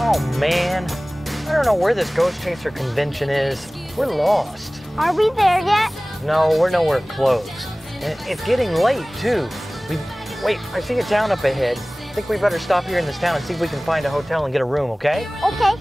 Oh man, I don't know where this Ghost Chaser convention is. We're lost. Are we there yet? No, we're nowhere close. And it's getting late too. We wait. I see a town up ahead. I think we better stop here in this town and see if we can find a hotel and get a room. Okay? Okay.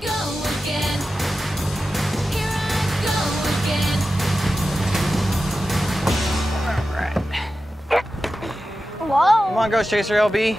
Whoa. Come on, Ghost Chaser LB.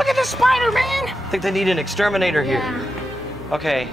Look at the spider, man! I think they need an exterminator here. Okay.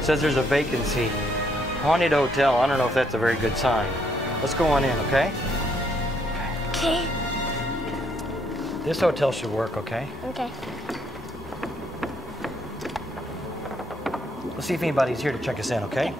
Says there's a vacancy. Haunted hotel. I don't know if that's a very good sign. Let's go on in, okay? Okay. This hotel should work, okay? Okay. Let's see if anybody's here to check us in, okay?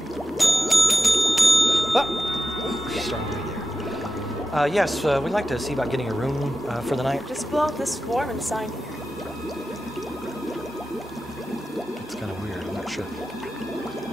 Oh, she's starting to be there. Uh, yes, uh, we'd like to see about getting a room uh, for the night. Just fill out this form and sign here.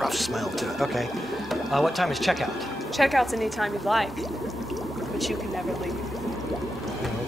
Rough smell to it. Okay. Uh, what time is checkout? Checkout's anytime you'd like, but you can never leave.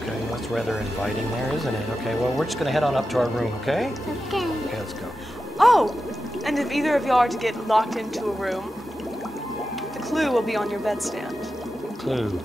Okay, that's rather inviting there, isn't it? Okay, well, we're just going to head on up to our room, okay? Okay. Okay, let's go. Oh, and if either of y'all are to get locked into a room, the clue will be on your bedstand. Clue.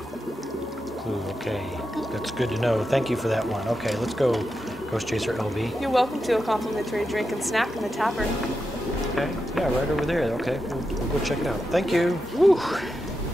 Clue, okay. That's good to know. Thank you for that one. Okay, let's go, Ghost Chaser LB. You're welcome to a complimentary drink and snack in the tavern. Okay, yeah, right over there. Okay, we'll, we'll go check it out. Thank you. Woo.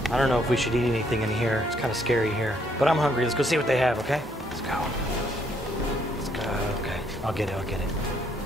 I don't know if we should eat anything in here. It's kind of scary here. But I'm hungry. Let's go see what they have, okay? Let's go. Let's go. Okay. I'll get it. I'll get it.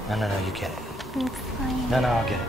No, no, no, you get it. I'm fine. No, no, I'll get it.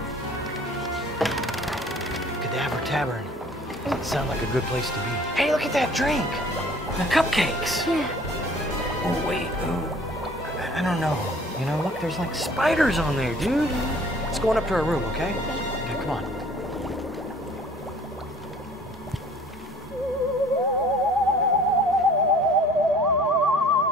Cadaver Tavern. Doesn't sound like a good place to be. Hey, look at that drink. The cupcakes. Yeah. Oh, wait. Oh, I- I don't know. You know, look, there's like spiders on there, dude. Let's go on up to our room, okay? Okay, come on.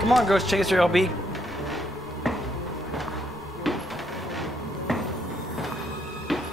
Come on, Ghost Chaser LB.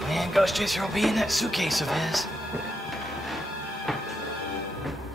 Man, Ghost Chaser LB in that suitcase of his.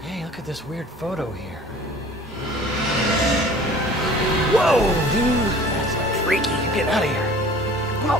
Hey, look at this weird photo here. Whoa, dude. That's freaky. You getting out of here. Whoa.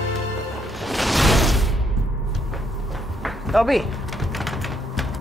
LB,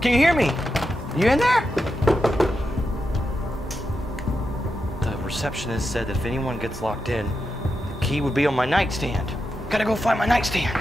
can you hear me? You in there? The receptionist said that if anyone gets locked in, the key would be on my nightstand. Gotta go find my nightstand.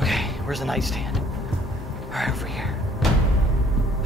Okay, where's the nightstand? All right, over here.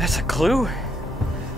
That's a clue?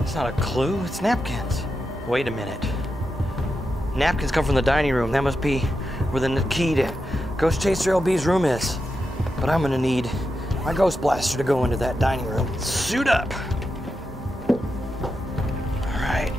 It's not a clue, it's napkins. Wait a minute. Napkins come from the dining room. That must be where the key to Ghost Chaser LB's room is. But I'm gonna need my Ghost Blaster to go into that dining room. Suit up. All right.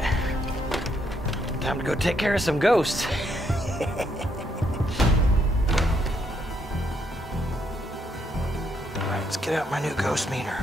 Time to go take care of some ghosts. All right, let's get out my new ghost meter.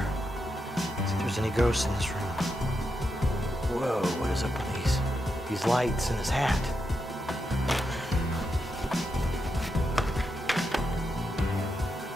There's any ghosts in this room. Whoa, what is up with these these lights and his hat?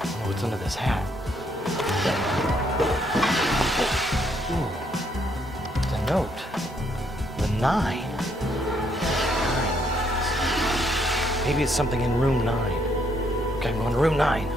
I what's under this hat. Ooh, a note. The. Nine. Maybe it's something in room nine. Okay, I'm going to room nine.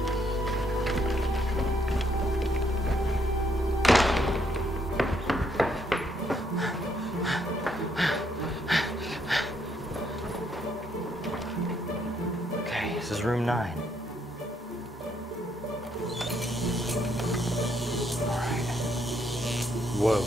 Whoa.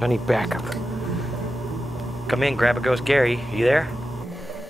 I need backup. Come in, grab a ghost, Gary. You there?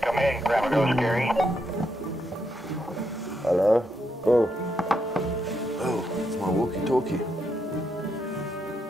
Come in, grab a ghost, Gary. Hello? Oh. Oh, it's my walkie talkie.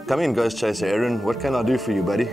Come in, Ghost Chaser Aaron. What can I do for you, buddy?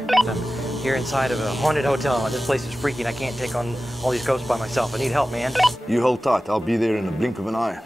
here inside of a haunted hotel. This place is freaking. I can't take on all these ghosts by myself. I need help, man. You hold tight. I'll be there in the blink of an eye.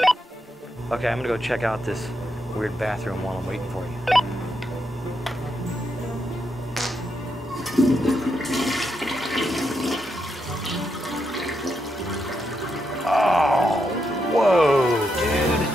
Okay, I'm gonna go check out this weird bathroom while I'm waiting for you. Oh, whoa, dude.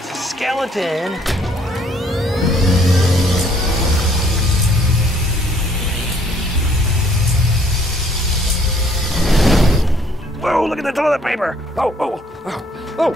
It's a skeleton. Look at the toilet paper. Oh, oh, oh, oh.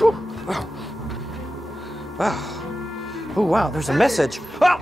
Oh, wow. Oh, wow, there's a message. Oh!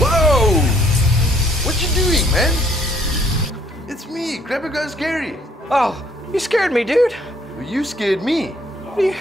Whoa! What you doing, man? It's me, Grab a Ghost Gary. Oh, you scared me, dude. Well, you scared me. What are you-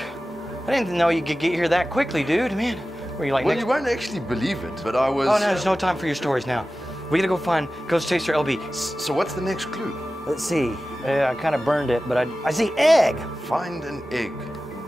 I didn't know you could get here that quickly, dude. Man, were you like Well, next- you won't actually believe it, but I oh, was. Oh, no, there's no time for your stories now. We gotta go find Ghost Chaser LB. So what's the next clue? Let's see. Uh, I kind of burned it, but I, I see egg. Find an egg.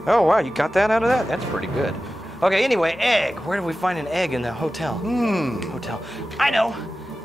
Oh, wow, you got that out of that? That's pretty good. Okay, anyway, egg. Where do we find an egg in the hotel? Hmm. Hotel. I know.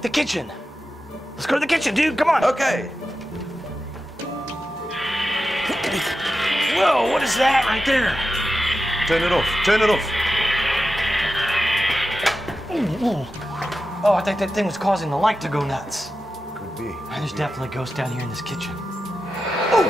The kitchen. Let's go to the kitchen, dude. Come on. Okay. Whoa, what is that right there? Turn it off. Turn it off. Oh, I think that thing was causing the light to go nuts. Could be. Ah, there's definitely ghosts down here in this kitchen. Oh,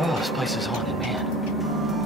oh this place is haunted, man.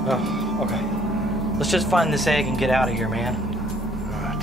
Oh, okay. Let's just find this egg and get out of here, man. Right.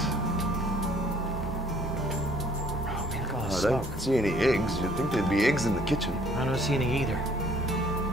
Oh, man, look at all oh, I this smoke. don't see any eggs. You'd think there'd be eggs in the kitchen. I don't see any either.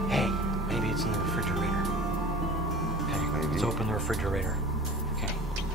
Hey, maybe it's in the refrigerator. Okay, let's open the refrigerator.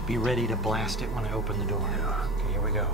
Be ready to blast it when I open the door. Okay, here we go.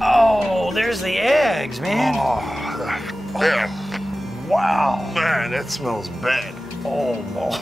Oh, there's the eggs, man. Oh, damn. Wow. Man, that smells bad. Oh, boy.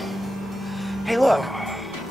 Hey, look.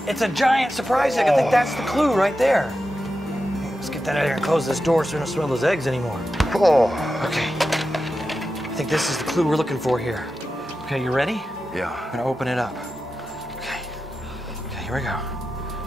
It's a giant surprise egg. I think oh. that's the clue right there. Hey, Let's get that out of here and close this door so we don't smell those eggs anymore. Oh. Okay. I think this is the clue we're looking for here. Okay, you ready? Yeah. I'm gonna open it up. Here we go.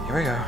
Here we go.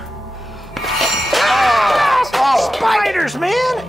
Oh, spiders, man!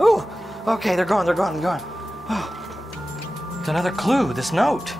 Ooh. Okay, they're gone. They're gone. They're gone. Oh. It's another clue. This note.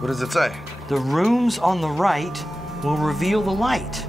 What does it say? The rooms on the right will reveal the light.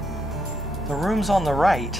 The rooms on the right.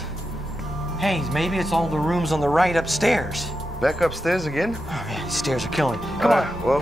Hey, maybe it's all the rooms on the right upstairs. Back upstairs again? Oh man, these stairs are killing. me. Come on, Uh, well,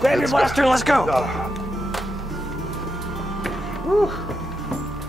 grab your let's go. blaster and let's go.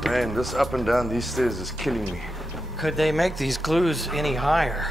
Man, this up and down these stairs is killing me. Could they make these clues any higher?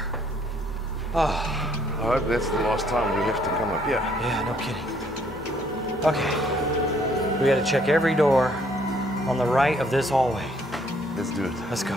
Oh. I hope that's the last time we have to come up here. Yeah, no kidding. Okay. We gotta check every door on the right of this hallway. Let's do it. Let's go.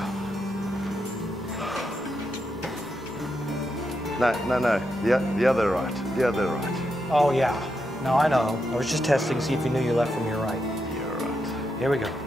No, no, no. The, the other right. The other right. Oh, yeah. No, I know. I was just testing to see if you knew your left from your right. You're right. Here we go.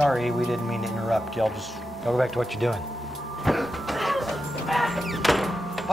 Sorry, we didn't mean to interrupt. Y'all just y'all go back to what you're doing.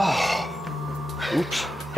Oh. Oops.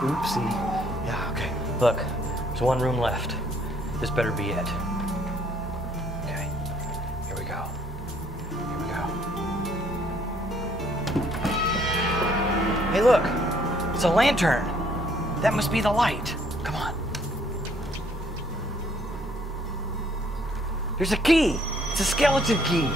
Oopsie. Yeah, okay. Look, there's one room left. This better be it. Okay. Here we go. Here we go. Hey, look. It's a lantern. That must be the light. Come on. There's a key. It's a skeleton key.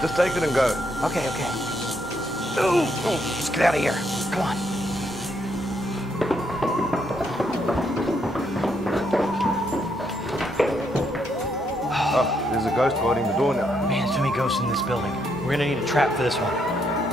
Just take it and go. Okay, okay. Ooh, ooh, let's get out of here. Come on. Oh, there's a ghost guarding the door now. Man, there's too many ghosts in this building. We're gonna need a trap for this one.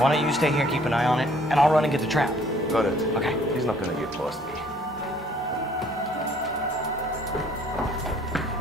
Why don't you stay here, and keep an eye on it, and I'll run and get the trap. Got it. Okay. He's not gonna get past me.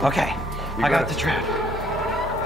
Okay, I got got the trap.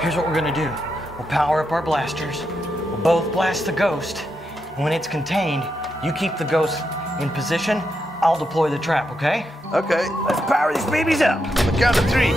Here's what we're gonna do. We'll power up our blasters. We'll both blast the ghost. And when it's contained, you keep the ghost in position. I'll deploy the trap, okay? Okay. Let's power these babies up. On the count of three.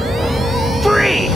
Three!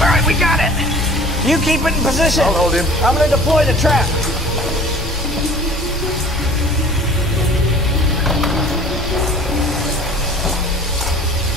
All right, we got it. You keep it in position. I'll hold him. I'm gonna deploy the trap.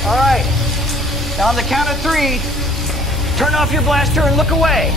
All right. Now on the count of three, turn off your blaster and look away.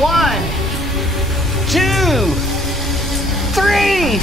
One, two, three.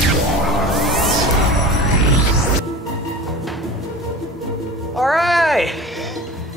All right.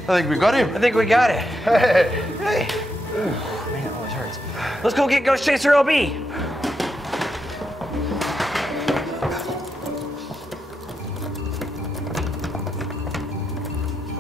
I think we got him. I think we got it. Hey. Ooh, man, it always hurts. Let's go get Ghost Chaser LB.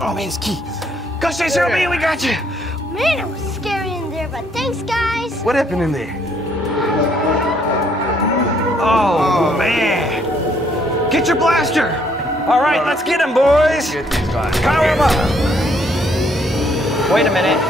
Oh man, it's key. Ghost Chaser LB, we got you. Man, it was scary in there, but thanks, guys. What happened in there? Oh, man. Get your blaster. All right, let's get him, boys. Get these guys. Power him up. Wait a minute.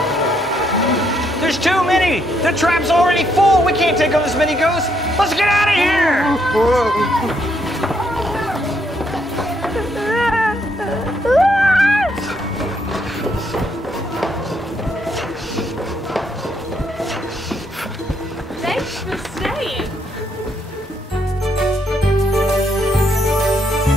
There's too many. The trap's already full. We can't take on this many ghosts. Let's get out of here. Whoa.